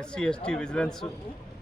SC ST vigilance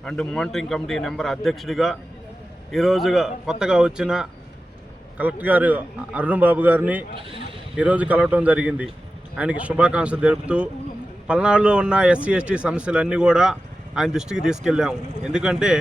and monitoring committee number అధ్యక్షుడిగా ఈరోజుగా కొత్తగా వచ్చిన కలెక్టర్ గారు అరుణ్ బాబు గారిని ఈరోజు కలవటం జరిగింది. ఆయనకి శుభాకాంక్షలు తెలుపుతూ పల్నాడులో ఉన్న ఎస్సీ ఎస్టీ సమస్యలన్నీ కూడా ఆయన దృష్టికి తీసుకెళ్ళాము. ఎందుకంటే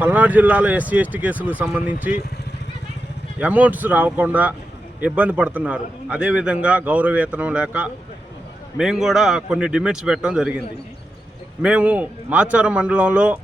పల్నాడు జిల్లాలో ఎస్సీ ఎస్టీ కేసులకు సంబంధించి అమౌంట్స్ రాకుండా ఇబ్బంది పడుతున్నారు. అదేవిధంగా గౌరవ వేతనం లేక మేము కూడా కొన్ని డిమిట్స్ పెట్టడం జరిగింది. మేము మాచారం మండలంలో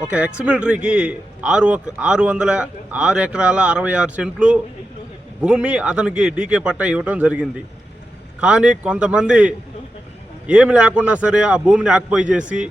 ఒక ఎక్స్ మిలిటరీకి ఆరు ఒక- ఆరు వందల ఆరు ఎకరాల అరవై ఆరు సెంట్లు భూమి అతనికి డీకే పట్టా ఇవ్వటం జరిగింది. కానీ కొంతమంది ఏమి లేకుండా సరే ఆ భూమిని ఆక్యుపై చేసి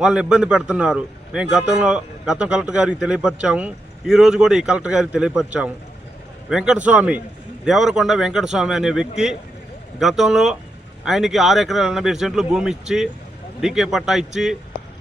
వాళ్ళని ఇబ్బంది పెడుతున్నారు. మేము గతంలో గతం కలెక్టర్ గారికి తెలియపరిచాము. ఈరోజు కూడా ఈ కలెక్టర్ గారికి తెలియపరిచాము. వెంకటస్వామి దేవరకొండ వెంకటస్వామి అనే వ్యక్తి గతంలో ఆయనకి ఆరు ఎకరాల ఎనభై సెంట్లు భూమి ఇచ్చి డీకే పట్టా ఇచ్చి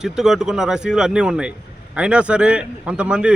చిత్తు కట్టుకున్న రసీదులు అన్నీ ఉన్నాయి. అయినా సరే కొంతమంది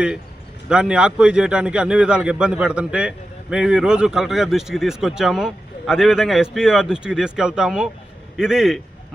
దాన్ని ఆక్పోయి చేయడానికి అన్ని విధాలుగా ఇబ్బంది పెడుతుంటే మేము ఈరోజు కలెక్టర్ గారి దృష్టికి తీసుకొచ్చాము. అదేవిధంగా ఎస్పీ గారి దృష్టికి తీసుకెళ్తాము. ఇది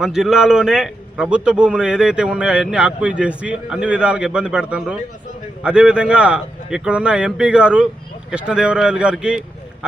మన జిల్లాలోనే ప్రభుత్వ భూములు ఏదైతే ఉన్నాయో అవన్నీ ఆక్యుపై చేసి అన్ని విధాలుగా ఇబ్బంది పెడుతున్నారు అదేవిధంగా ఇక్కడున్న ఎంపీ గారు కృష్ణదేవరాయలు గారికి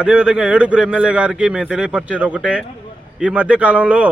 అదేవిధంగా ఏడుగురు ఎమ్మెల్యే గారికి మేము తెలియపరిచేది ఒకటే. ఈ మధ్యకాలంలో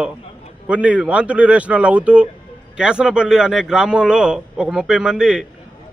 కొన్ని వాంతులు రేషనలు అవుతూ కేసనపల్లి అనే గ్రామంలో ఒక ముప్పై మంది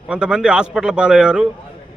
కొంతమంది హాస్పిటల్ పాలయ్యారు.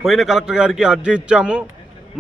పోయిన కలెక్టర్ గారికి అర్జీ ఇచ్చాము.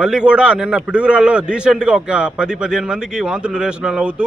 మళ్ళీ కూడా నిన్న పిడుగురాల్లో డీసెంట్గా ఒక పది పదిహేను మందికి వాంతులు రేషనలు అవుతూ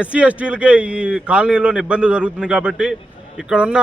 ఎస్సీ ఎస్టీలకే ఈ కాలనీలో ఇబ్బంది జరుగుతుంది కాబట్టి ఇక్కడ ఉన్న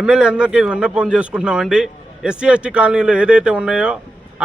ఎమ్మెల్యే అందరికీ విన్నపం చేసుకుంటున్నామండి. ఎస్సీ ఎస్టీ కాలనీలో ఏదైతే ఉన్నాయో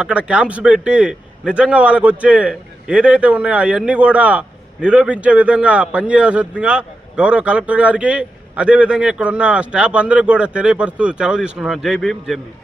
అక్కడ క్యాంప్స్ పెట్టి నిజంగా వాళ్ళకు వచ్చే ఏదైతే ఉన్నాయో అవన్నీ కూడా నిరూపించే విధంగా పనిచేయాల్సిందిగా గౌరవ కలెక్టర్ గారికి అదేవిధంగా ఇక్కడ ఉన్న స్టాఫ్ అందరికి కూడా తెలియపరుస్తూ సెలవు తీసుకున్నాను జై భీమ్ జై భీమ్.